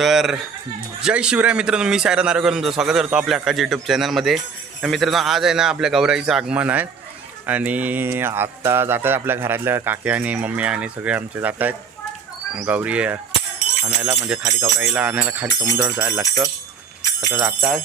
तर जय शिवराय मित्रांनो मी सायरा नारेकर तुमचं स्वागत करतो आपल्या अक्काच्या यूट्यूब चॅनलमध्ये तर मित्रांनो आज आहे ना आपल्या गौराईचं आगमन आहे. आणि आत्ता जात आहेत आपल्या घरातल्या काकी आणि मम्मी आणि सगळे आमचे जात आहेत. गौरी आणायला म्हणजे खाली गौराईला आणायला खाली समुद्रावर जायला लागतं. आता जातात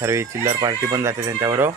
सर्व चिल्लर पार्टी पण जाते त्यांच्याबरोबर.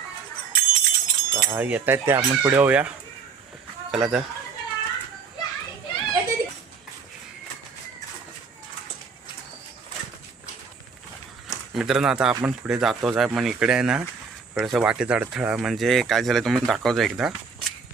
तर येत आहेत ते आपण पुढे होऊया. चला तर. मित्रांनो आता आपण पुढे जातोच आहे पण इकडे आहे ना थोडंसं वाटेचा अडथळा. म्हणजे काय झालं तुम्ही दाखवतो एकदा.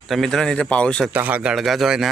तर मित्रांनो इथे पाहू शकता हा गडगा जो आहे ना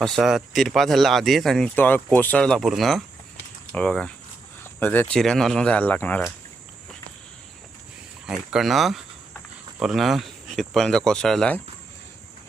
असा तिरपा झाला आधीच आणि तो कोसळला पूर्ण. बघा. तर त्या चिऱ्यांवरनं जायला लागणार आहे. इकडनं पूर्ण तिथपर्यंत कोसळला आहे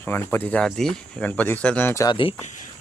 गणपतीच्या आधी गणपती विसर्जनाच्या आधी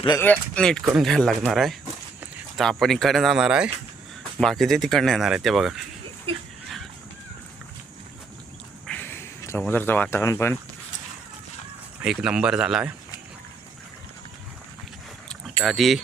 नीट करून घ्यायला लागणार आहे. तर आपण इकडे जाणार आहे. बाकीचे तिकडनं येणार आहे ते बघा. समुद्राचं वातावरण पण एक नंबर झाला आहे. तर आधी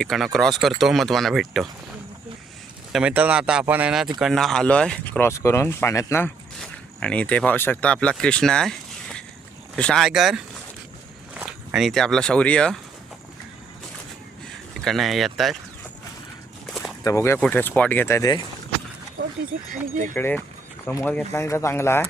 इकडनं क्रॉस करतो मग तुम्हाला भेटतो. तर मित्रांनो आता आपण आहे ना तिकडनं आलो आहे क्रॉस करून पाण्यात ना आणि इथे पाहू शकता आपला कृष्णा आहे. कृष्णा आहे कर. आणि इथे आपला शौर्य. तिकडनं येत आहेत तर बघूया कुठे स्पॉट घेत आहे ते इकडे समोर घेतला आणि तर चांगला आहे.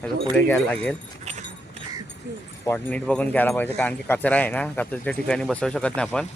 त्याचं पुढे घ्यायला लागेल. स्पॉट नीट बघून घ्यायला पाहिजे कारण की कचरा आहे ना कचऱ्याच्या ठिकाणी बसवू शकत नाही आपण.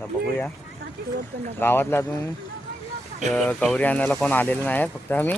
तर बघूया. गावातला अजून गौरी आणायला कोण आलेलं नाही फक्त आम्ही.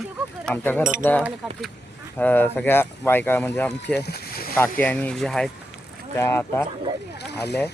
आमच्या घरातल्या सगळ्या बायका म्हणजे आमचे काकी आणि जे आहेत त्या आता आल्या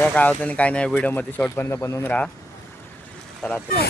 बघा काय होतं आणि काय नाही व्हिडिओमध्ये शॉर्टपर्यंत बनवून राहा. तर. आता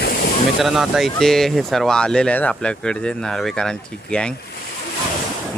मित्रांनो आता इथे हे सर्व आलेले आहेत आपल्याकडचे नार्वेकरांची गँग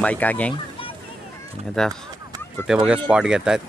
बायका गँग. आता कुठे बघा स्पॉट घेत आहेत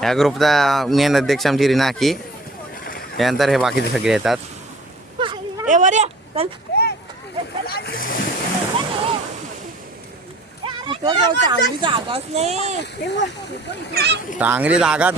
ह्या ग्रुपचा मेन अध्यक्ष आमची रिना की त्यानंतर हे बाकीचे सगळे येतात. चांगली जागाच नाही.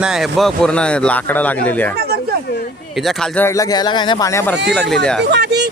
नाही. हे बघ पूर्ण लाकडं लागलेली आहे. हिच्या खालच्या साईडला घ्यायला काय नाही? पाण्या भरती लागलेली आहे. आधी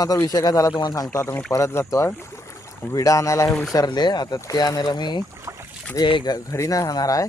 आता विषय काय झाला तुम्हाला सांगतो. आता मी परत जातो विडा आणायला हे विसरले. आता ते आणायला मी जे घरी नाही जाणार आहे.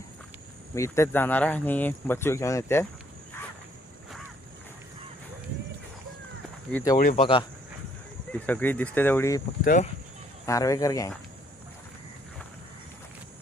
मी इथेच जाणार आहे आणि बच्चू घेऊन येते. ही तेवढी बघा. ती सगळी दिसते तेवढी. फक्त नार्वेकर घ्या.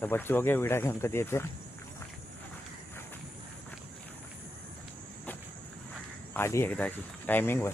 तर बच्चू वगैरे विडा घेऊन कधी येते. आधी एकदाची टायमिंगवर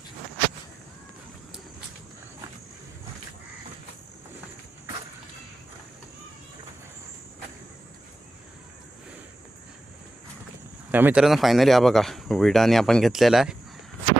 तर मित्रांनो फायनली हा बघा विडाने आपण घेतलेला आहे.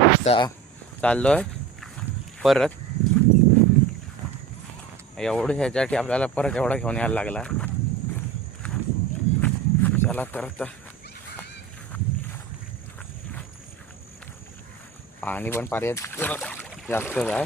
आता चाललो आहे परत. एवढं ह्याच्यासाठी आपल्याला परत एवढा घेऊन यायला लागला. चला तर पाणी पण पाणी जास्तच आहे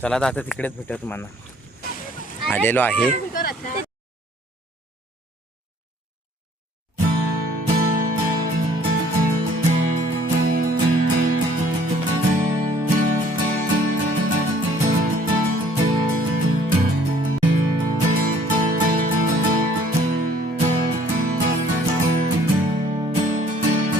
चला आता तिकडेच भेटत तुम्हाला. आलेलो आहे.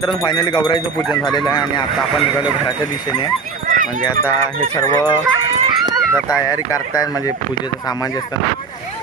मित्रांनो फायनली गौराईचं पूजन झालेलं आहे आणि आता आपण निघालो घराच्या दिशेने. म्हणजे आता हे सर्व आता तयारी करतायत म्हणजे पूजेचं सामान जे असतं ना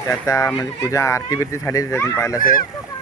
ते आता म्हणजे पूजा आरती बिरती झालेली त्यातून पाहिलं असेल.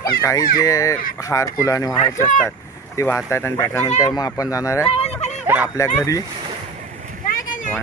आणि काही जे हार फुलं आणि वाहायचे असतात ते वाहत आहेत आणि त्याच्यानंतर मग आपण जाणार आहे. तर आपल्या घरी.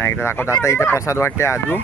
एकदा दाखवतो. आता इथे प्रसाद वाटते आजू.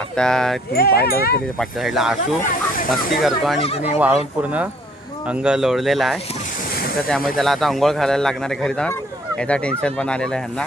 आता तुम्ही पाहिलं असेल पाठच्या साईडला आसू मस्ती करतो आणि तिने वाळून पूर्ण अंग लोळलेला आहे. तर त्यामुळे त्याला आता अंघोळ घालायला लागणार आहे घरी जाऊन. याचा टेन्शन पण आलेलं आहे ह्यांना.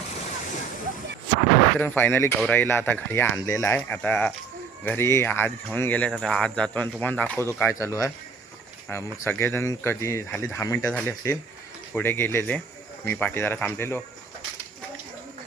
तर फायनली गौराईला आता घरी आणलेला आहे. आता घरी आज घेऊन गेले आता आज जातो आणि तुम्हाला दाखवतो काय चालू आहे. मग सगळेजण कधी झाली दहा मिनटं झाली असेल पुढे गेलेले. मी पाठीदारा थांबलेलो.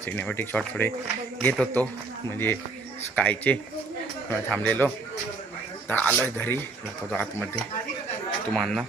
सिनेमॅटिक शॉट थोडे घेत होतो. म्हणजे स्कायचे. थांबलेलो. तर आलो आहे घरी. दाखवतो आतमध्ये. तुम्हाला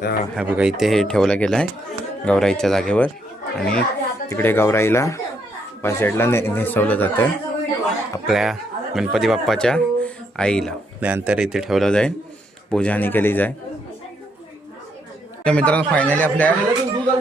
तर हा बघा इथे हे ठेवलं गेलं आहे गौराईच्या जागेवर. आणि तिकडे गौराईला बस साईडला ने नेसवलं जातं आपल्या गणपती बाप्पाच्या आईला. त्यानंतर इथे ठेवलं जाईल. पूजानी केली जाईल. तर मित्रांनो फायनली आपल्या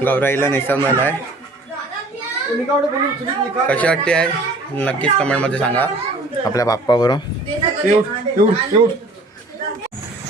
गौराईला नेसवलं आहे कशी वाटते आहे? नक्कीच कमेंटमध्ये सांगा. आपल्या बाप्पाबरोबर.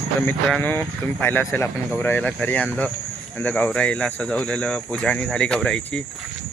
तर मित्रांनो तुम्ही पाहिलं असेल आपण गौराईला घरी आणलं. नंतर गौराईला सजवलेलं पूजानी झाली गौराईची.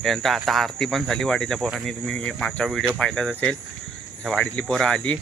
त्यानंतर आता आरती पण झाली वाडीच्या पोरांनी. तुम्ही मागचा व्हिडिओ पाहिलाच असेल. अशा वाडीतली पोरं आली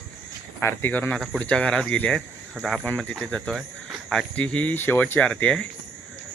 आरती करून आता पुढच्या घरात गेली आहेत आता आपण मग तिथे जातो आहे आजची ही शेवटची आरती आहे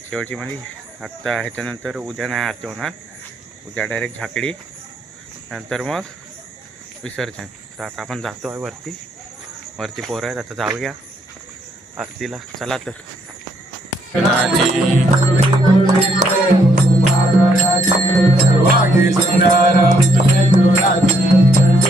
शेवटची म्हणजे आत्ता ह्याच्यानंतर उद्या नाही आरती होणार उद्या डायरेक्ट झाकडी नंतर मग विसर्जन तर आता आपण जातो आहे वरती वरती पोरं आहेत आता जाऊया आरतीला चला तर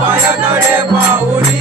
पायातडे पाहुरी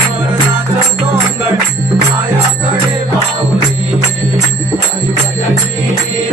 मरणाचं डोंगर पायातडे पाहुरी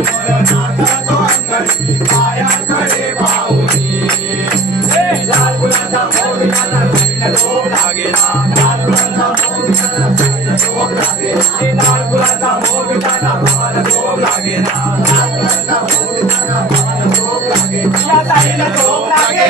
मरणाचं डोंगर पायातडे पाहुरी लाल गुलाचा मोगऱ्याला झोप लागेला लाल गुलाचा मोगऱ्याला झोप लागेला लाल गुलाचा मोगऱ्याला झोप लागेला लाल गुलाचा मोगऱ्याला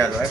आलो आहे.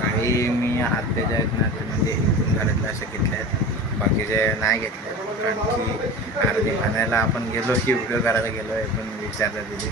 काही मी आरत्या ज्या आहेत ना ते म्हणजे इथून घरातल्या अशा घेतल्या आहेत. बाकीचे नाही घेतले कारण की आरती म्हणायला आपण गेलो की व्हिडिओ करायला गेलो आहे पण विचारलं तिथे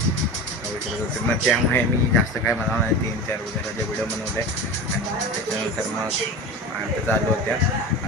विचारत होते. मग त्यामुळे मी जास्त काय बनवलं नाही. तीन चार वगैरे व्हिडिओ बनवले. आणि त्याच्यानंतर मग आरत्या चालू होत्या.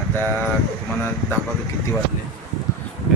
आता तुम्हाला दाखवतो किती वाजले.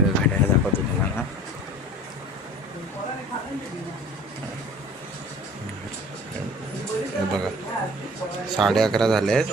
घड्याला दाखवतो तुम्हाला. साडे अकरा झाले आहेत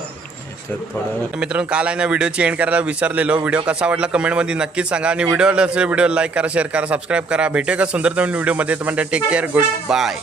तर थोडं मित्रांनो काल आहे ना व्हिडिओची एंड करायला विसरलेलो. व्हिडिओ कसा वाटला कमेंटमध्ये नक्कीच सांगा. आणि व्हिडिओ असेल व्हिडिओ लाईक करा शेअर करा सबस्क्राईब करा. भेटूया का सुंदर नवीन व्हिडिओमध्ये तुम्हाला टेक केअर गुड बाय